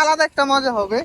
আলাদা একটা মজা হবে।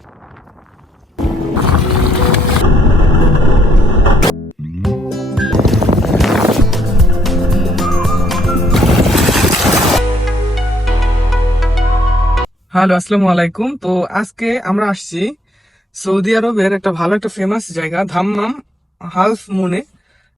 হ্যালো আসসালামু আলাইকুম। তো আজকে আমরা আসছি সৌদি আরবের একটা ভালো একটা ফেমাস জায়গা, ধাম্মাম হালফ মুনে।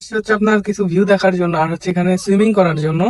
হচ্ছে আপনার কিছু ভিউ দেখার জন্য আর হচ্ছে এখানে সুইমিং করার জন্য।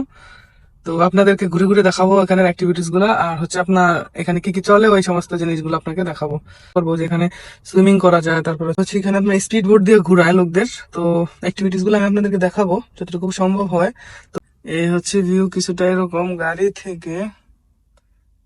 তো আপনাদেরকে ঘুরে ঘুরে দেখাবো এখানের অ্যাক্টিভিটিসগুলা, আর হচ্ছে আপনার এখানে কি কি চলে, ওই সমস্ত জিনিসগুলো আপনাকে দেখাবো। করব যে এখানে সুইমিং করা যায়, তারপরে হচ্ছে এখানে আপনার স্পিড বোট দিয়ে ঘুরায় লোকদের। তো অ্যাক্টিভিটিসগুলো আমি আপনাদেরকে দেখাবো, যতটুকু সম্ভব হয়। তো এই হচ্ছে ভিউ কিছুটা এরকম গাড়ি থেকে।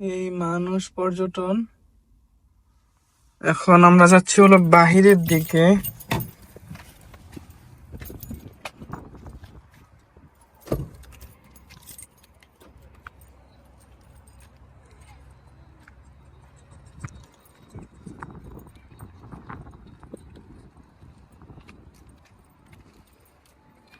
এই মানুষ পর্যটন। এখন আমরা যাচ্ছি হলো বাহিরের দিকে।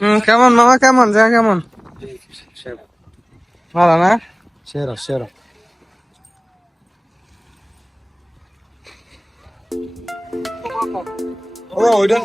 হুম, কেমন মামা কেমন? যা কেমন? ভালো না? সেরা সেরা। ও ওইটা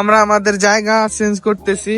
আমরা আমাদের জায়গা চেঞ্জ করতেছি।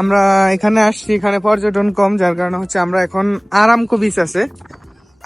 আমরা এখানে আসছি, এখানে পর্যটন কম, যার কারণে হচ্ছে আমরা এখন আরামকো বিচ আছে।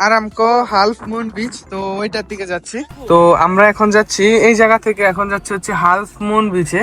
আরামকো হালফ মুন বিচ তো ওইটার দিকে যাচ্ছি। তো আমরা এখন যাচ্ছি, এই জায়গা থেকে এখন যাচ্ছি হচ্ছে হালফ মুন বিচে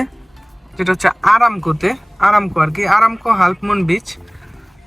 যেটা হচ্ছে আরামকোতে আরামকো আর কি আরামকো হালফ মুন বিচ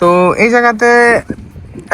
তো এই জায়গাতে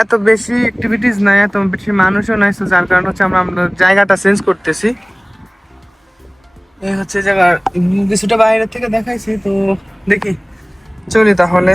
এত বেশি অ্যাক্টিভিটিস নাই, এত বেশি মানুষও নাই, তো যার কারণে হচ্ছে আমরা আমরা জায়গাটা চেঞ্জ করতেছি। এই হচ্ছে জায়গার কিছুটা বাইরে থেকে দেখাইছি, তো দেখি। চলি তাহলে।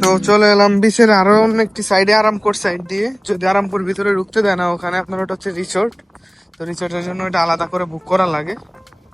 তো চলে এলাম বিচের আরও একটি সাইডে আরামপুর সাইড দিয়ে। যদি আরামপুর ভিতরে ঢুকতে দেয় না, ওখানে আপনার ওটা হচ্ছে রিসোর্ট তো রিসোর্টের জন্য এটা আলাদা করে বুক করা লাগে।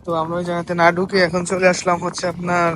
তো আমরা ওই জায়গাতে না ঢুকে এখন চলে আসলাম হচ্ছে আপনার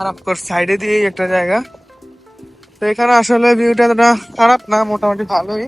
আরামপুর সাইডে দিয়েই একটা জায়গা। তো এখানে আসলে ভিউটা খারাপ না, মোটামুটি ভালোই।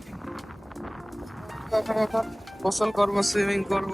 এখন গোসল করব সুইমিং করব।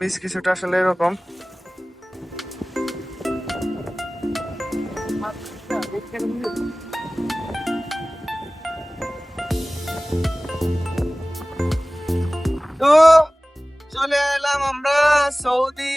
বেশ কিছুটা আসলে এরকম।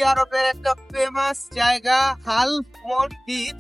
আরবের একটা ফেমাস জায়গা হালফমোর বিচ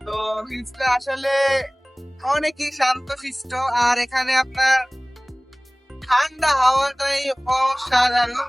তো বিচটা আসলে অনেকই শান্তশিষ্ট। আর এখানে আপনার ঠান্ডা হাওয়াটাই অসাধারণ।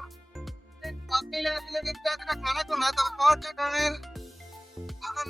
কাপিলে আসলে কিন্তু এতটা খারাপ না তবে পর্যটনের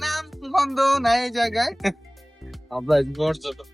নাম বন্ধ নাই এই জায়গায়। আমরা পর্যটন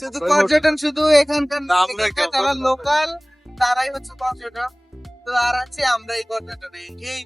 শুধু পর্যটন শুধু এখানকার যারা লোকাল তারাই হচ্ছে পর্যটন তো আর আছে আমরা এই কথাটা নেই এই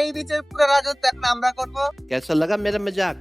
এই পুরো রাজত্ব এখন আমরা লাগা মজাক?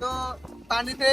তো পানিতে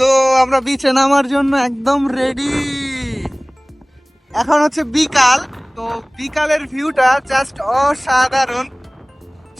তো আমরা বিচে নামার জন্য একদম রেডি এখন হচ্ছে বিকাল তো বিকালের ভিউটা জাস্ট অসাধারণ।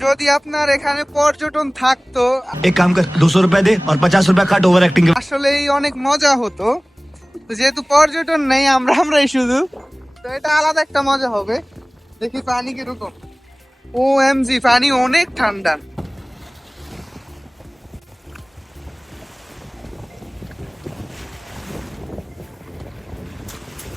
যদি আপনার এখানে পর্যটন থাকতো এক কাম কর দুশো রুপিয়া দে আর পঞ্চাশ রুপিয়া কাট ওভার অ্যাক্টিং আসলেই অনেক মজা হতো। যেহেতু পর্যটন নেই আমরা আমরাই শুধু। তো এটা আলাদা একটা মজা হবে। দেখি পানি কীরকম। ও এম জি পানি অনেক ঠান্ডা।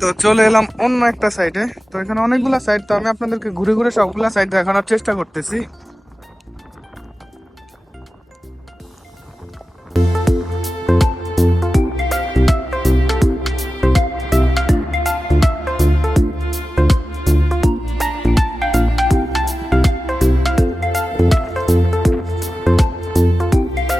তো চলে এলাম অন্য একটা সাইডে তো এখানে অনেকগুলা সাইড তো আমি আপনাদেরকে ঘুরে ঘুরে সবগুলা সাইড দেখানোর চেষ্টা করতেছি।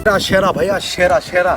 शेरा সেরা ভাইয়া शेरा সেরা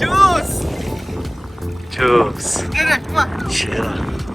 Juice! Juice! Seira!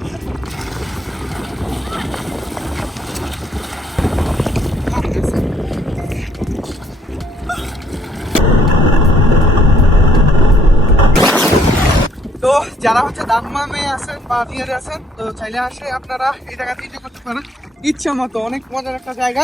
যারা হচ্ছে দাম্মামে আছেন বা বিহারে আছেন, তো চাইলে আসে, আপনারা এই জায়গাতে এনজয় করতে পারেন। ইচ্ছা মতো, অনেক মজার একটা জায়গা।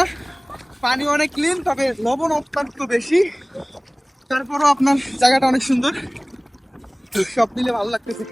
পানি অনেক ক্লিন তবে লবণ অত্যন্ত বেশি। তারপরও আপনার জায়গাটা অনেক সুন্দর। সব মিলে ভালো লাগতেছে।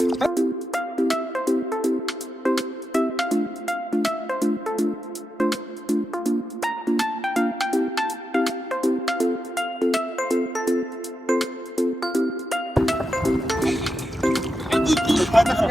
Pode deixar.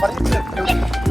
Parece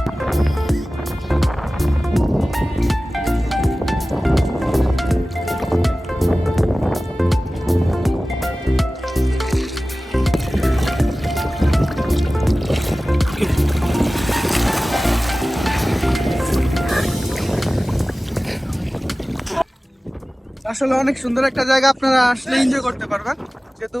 আসলে অনেক সুন্দর একটা জায়গা, আপনারা আসলে এনজয় করতে পারবেন। যেহেতু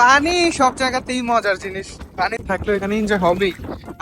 পানি সব জায়গাতেই মজার জিনিস। পানি থাকলে এখানে এনজয় হবেই,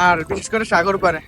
আর বিশেষ করে সাগর পারে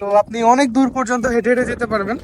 তো আপনি অনেক দূর পর্যন্ত হেঁটে হেঁটে যেতে পারবেন।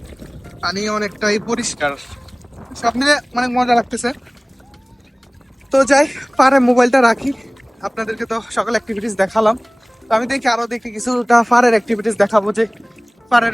পানি অনেকটাই পরিষ্কার। সব মিলে অনেক মজা লাগতেছে। তো যাই পারে মোবাইলটা রাখি। আপনাদেরকে তো সকল অ্যাক্টিভিটিস দেখালাম। তো আমি দেখি আরও দেখি কিছুটা ফারের অ্যাক্টিভিটিস দেখাবো যে পারে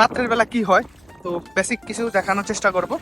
রাত্রের বেলা কি হয়। তো বেসিক কিছু দেখানোর চেষ্টা করব।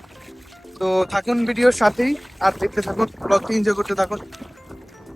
তো থাকুন ভিডিওর সাথেই আর দেখতে থাকুন ব্লগটি এনজয় করতে থাকুন।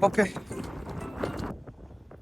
ওকে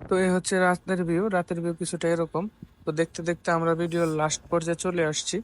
তো এই হচ্ছে রাতের ভিউ রাতের ভিউ কিছুটা এরকম। তো দেখতে দেখতে আমরা ভিডিওর লাস্ট পর্যায়ে চলে আসছি।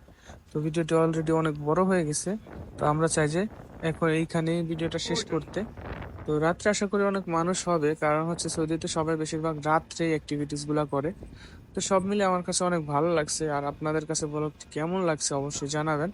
তো ভিডিওটি অলরেডি অনেক বড় হয়ে গেছে। তো আমরা চাই যে এখন এইখানে ভিডিওটা শেষ করতে। তো রাত্রে আশা করি অনেক মানুষ হবে, কারণ হচ্ছে সৌদিতে সবাই বেশিরভাগ রাত্রে অ্যাক্টিভিটিসগুলা করে। তো সব মিলে আমার কাছে অনেক ভালো লাগছে, আর আপনাদের কাছে ব্লগ কেমন লাগছে অবশ্যই জানাবেন।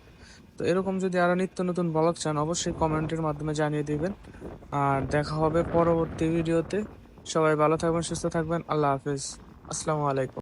তো এরকম যদি আরও নিত্য নতুন ব্লগ চান, অবশ্যই কমেন্টের মাধ্যমে জানিয়ে দিবেন। আর দেখা হবে পরবর্তী ভিডিওতে সবাই ভালো থাকবেন, সুস্থ থাকবেন। আল্লাহ হাফিজ। আসসালামু আলাইকুম।